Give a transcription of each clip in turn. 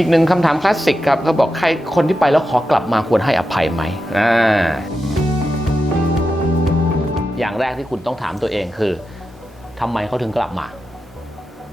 อีกหนึ่งคำถามคลาสสิกครับเขาบอกใครคนที่ไปแล้วขอกลับมาควรให้อภัยไหมอ่าอย่างแรกที่คุณต้องถามตัวเองคือทำไมเขาถึงกลับมา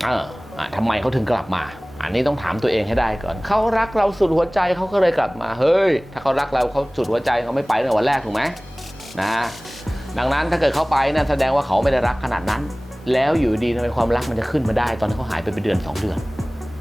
เอออะทำไมเขาถึงกลับมา อันนี้ต้องถามตัวเองให้ได้ก่อน เขารักเราสุดหัวใจเขาก็เลยกลับมา เฮ้ย ถ้าเขารักเราเขาสุดหัวใจเขาไม่ไปตั้งแต่วันแรกถูกไหมนะ ดังนั้นถ้าเกิดเขาไปนั่นแสดงว่าเขาไม่ได้รักขนาดนั้น แล้วอยู่ดีทำไมความรักมันจะขึ้นมาได้ ตอนที่เขาหายไปเป็นเดือนสองเดือน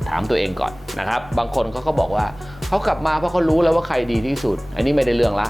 ถามตัวเองก่อนนะครับ บางคนเขาก็บอกว่าเขากลับมาเพราะเขารู้แล้วว่าใครดีที่สุด อันนี้ไม่ได้เรื่องละ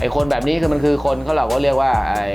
ไอ้คนแบบนี้คือมันคือคนเขาเราก็เรียกว่าไอ้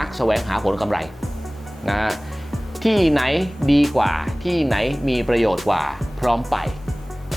นักแสวงหาผลกำไรนะฮะที่ไหนดีกว่าที่ไหนมีประโยชน์กว่าพร้อมไป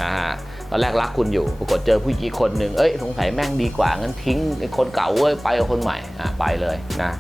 นะฮะตอนแรกรักคุณอยู่ปรากฏเจอผู้หญิงคนหนึ่งเอ้ยสงสัยแม่งดีกว่างั้นทิ้งไอ้คนเก่าเว้ยไปกับคนใหม่อะไปเลยนะ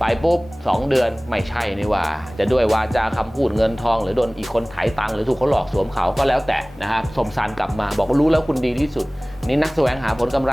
ไปปุ๊บสองเดือนไม่ใช่นี่ว่า จะด้วยวาจาคำพูดเงินทอง หรือโดนอีกคนไถตังหรือถูกเขาหลอกสวมเขาก็แล้วแต่นะครับสมสารกลับมาบอกว่ารู้แล้วคุณดีที่สุด นี่นักแสวงหาผลกำไร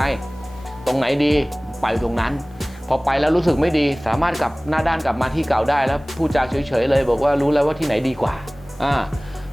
ตรงไหนดีไปตรงนั้น พอไปแล้วรู้สึกไม่ดีสามารถกลับหน้าด้านกลับมาที่เก่าได้แล้วพูดจาเฉยๆเลย บอกว่ารู้แล้วว่าที่ไหนดีกว่าอ่า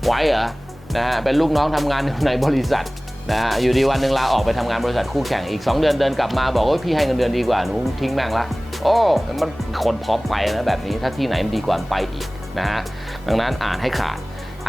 ไหวเหรอนะฮะเป็นลูกน้องทำงานในบริษัทนะฮะอยู่ดีวันหนึ่งลาออกไปทำงานบริษัทคู่แข่งอีก 2 เดือนเดินกลับมาบอกว่าพี่ให้เงินเดือนดีกว่าหนูทิ้งแม่งละ โอ้มันคนพร้อมไปนะแบบนี้ถ้าที่ไหนมันดีกว่าไปอีกนะฮะดังนั้นอ่านให้ขาด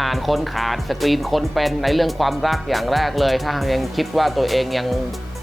อ่านคนขาดสกรีนคนเป็นในเรื่องความรักอย่างแรกเลย ถ้ายังคิดว่าตัวเองยัง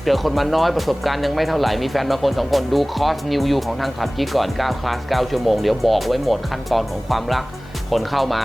เจอคนมาน้อยประสบการณ์ยังไม่เท่าไหร่มีแฟนบางคนสองคนดูคอร์สนิวยูของทางขับกี้ก่อน9คลาส9ชั่วโมงเดี๋ยวบอกไว้หมดขั้นตอนของความรักคนเข้ามา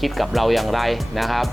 คิดกับเราอย่างไรนะครับ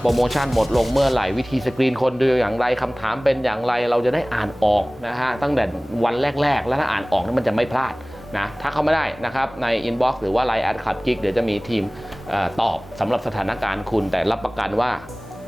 โปรโมชั่นหมดลงเมื่อไหร่วิธีสกรีนคนดูอย่างไรคำถามเป็นอย่างไรเราจะได้อ่านออกนะฮะตั้งแต่วันแรก ๆ แล้วถ้าอ่านออกนั้นมันจะไม่พลาดนะถ้าเข้าไม่ได้นะครับในอินบ็อกซ์หรือว่าไลน์แอดขับกิ๊กเดี๋ยวจะมีทีมอตอบสำหรับสถานการณ์คุณ แต่รับประกันว่า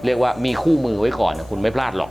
เรียกว่ามีคู่มือไว้ก่อนนะคุณไม่พลาดหรอก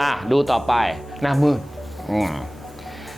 อะดูต่อไปหน้ามืดอืม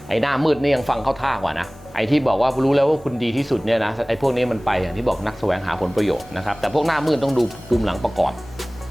ไอ้หน้ามืดนี่ยังฟังเข้าท่ากว่านะ ไอ้ที่บอกว่ารู้แล้วว่าคุณดีที่สุดเนี่ยนะไอ้พวกนี้มันไปอย่างที่บอกนักแสวงหาผลประโยชน์นะครับแต่พวกหน้ามืดต้องดูปุ่มหลังประกอบ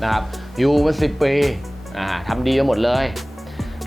นะครับอยู่มาสิปีอ่าทำดีมาหมดเลย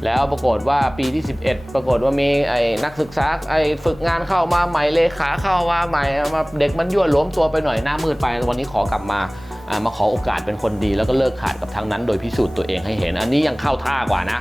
แล้วปรากฏว่าปีที่ 11 ปรากฏว่ามีไอ้นักศึกษาไอ้ฝึกงานเข้ามาใหม่เลขาเข้ามาใหม่มาเด็กมันยั่วหลวมตัวไปหน่อยหน้ามืดไปวันนี้ขอกลับมาอ่ามาขอโอกาสเป็นคนดีแล้วก็เลิกขาดกับทางนั้น โดยพิสูจน์ตัวเองให้เห็น อันนี้ยังเข้าท่ากว่านะ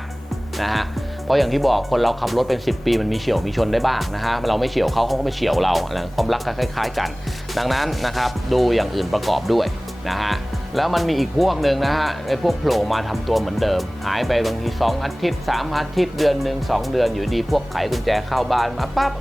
นะฮะ เพราะอย่างที่บอกคนเราขับรถเป็น 10 ปีมันมีเฉียวมีชนได้บ้างนะฮะเราไม่เฉียวเขาเขาก็ไม่เฉียวเราอะไรความรักก็คล้าย ๆ กัน ดังนั้นนะครับดูอย่างอื่นประกอบด้วยนะฮะแล้วมันมีอีกพวกหนึ่งนะฮะไอ้พวกโผล่มาทำตัวเหมือนเดิม หายไปบางที 2 อาทิตย์ 3 อาทิตย์เดือนหนึ่ง2 เดือนอยู่ดี พวกไขกุญแจเข้าบ้านมาปั๊บ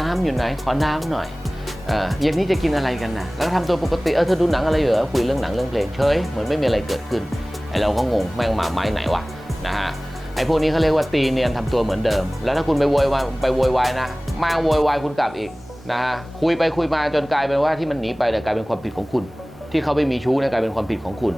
น้ำอยู่ไหนขอน้ำหน่อยเออเย็นนี้จะกินอะไรกันนะแล้วก็ทำตัวปกติเออเธอดูหนังอะไรอยู่เหรอคุยเรื่องหนังเรื่องเพลงเฉยเหมือนไม่มีอะไรเกิดขึ้นไอ้เราก็งงแม่งมาไม้ไหนวะนะฮะ อ้พวกนี้เขาเรียกว่าตีเนียนทำตัวเหมือนเดิม แล้วถ้าคุณไปโวยวายไปโวยวายนะ มาโวยวายคุณกลับอีกนะฮะคุยไปคุยมาจนกลายเป็นว่าที่มันหนีไปเนี่ยกลายเป็นความผิดของคุณ ที่เขาไปมีชู้เนี่ยกลายเป็นความผิดของคุณ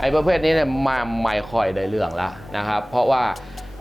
ไอ้ประเภทนี้เนี่ยมาไม่ค่อยได้เรื่องละนะครับเพราะว่า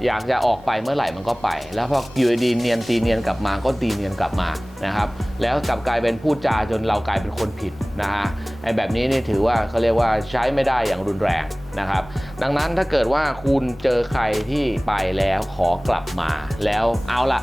อยากจะออกไปเมื่อไหร่มันก็ไป แล้วพออยู่ดีเนียนตีเนียนกลับมาก็ตีเนียนกลับมานะครับ แล้วกลับกลายเป็นพูดจาจนเรากลายเป็นคนผิดนะฮะไอ้แบบนี้นี่ถือว่าเขาเรียกว่าใช้ไม่ได้อย่างรุนแรงนะครับ ดังนั้นถ้าเกิดว่าคุณเจอใครที่ไปแล้วขอกลับมา แล้วเอาละ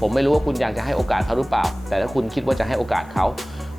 ผมไม่รู้ว่าคุณอยากจะให้โอกาสเขาหรือเปล่า แต่ถ้าคุณคิดว่าจะให้โอกาสเขา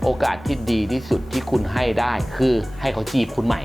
โอกาสที่ดีที่สุดที่คุณให้ได้ คือให้เขาจีบคุณใหม่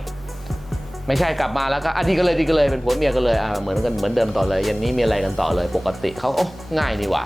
ไม่ใช่กลับมาแล้วก็อะดีกันเลยดีกันเลยเป็นผัวเมียกันเลยอะเหมือนกันเหมือนเดิมต่อเลยยันนี้มีอะไรกันต่อเลย ปกติเขาโอ้ง่ายนี่หว่า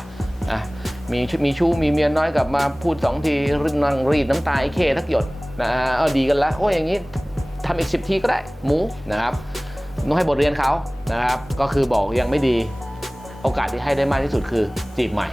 อะมีมีชู้มีเมียน้อยกลับมาพูดสองทีรึนั่งรีดน้ำตาไอ้เคทักหยดนะฮะเอาดีกันแล้วโอ้ยอย่างนี้ทำอีกสิบทีก็ได้หมูนะครับต้องให้บทเรียนเขานะครับ ก็คือบอกยังไม่ดี โอกาสที่ให้ได้มากที่สุดคือจีบใหม่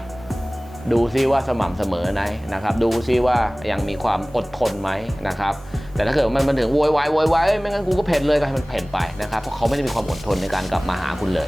ดูซิว่าสม่ำเสมอไหมนะครับ ดูซิว่ายังมีความอดทนไหมนะครับ แต่ถ้าเกิดมันมันถึงโวยวายโวยวายไม่งั้นกูก็เพ่นเลยก็ให้มันเพ่นไปนะครับเพราะเขาไม่ได้มีความอดทนในการกลับมาหาคุณเลย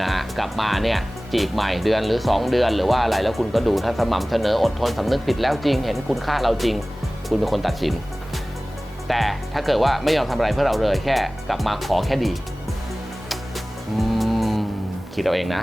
นะฮะกลับมาเนี่ยจีบใหม่เดือนหรือ 2 เดือนหรือว่าอะไรแล้วคุณก็ดูถ้าสม่ำเสมออดทนสำนึกผิดแล้วจริง เห็นคุณค่าเราจริง คุณเป็นคนตัดสิน แต่ถ้าเกิดว่าไม่ยอมทำอะไรเพื่อเราเลยแค่กลับมาขอแค่ดีอืมคิดเอาเองนะ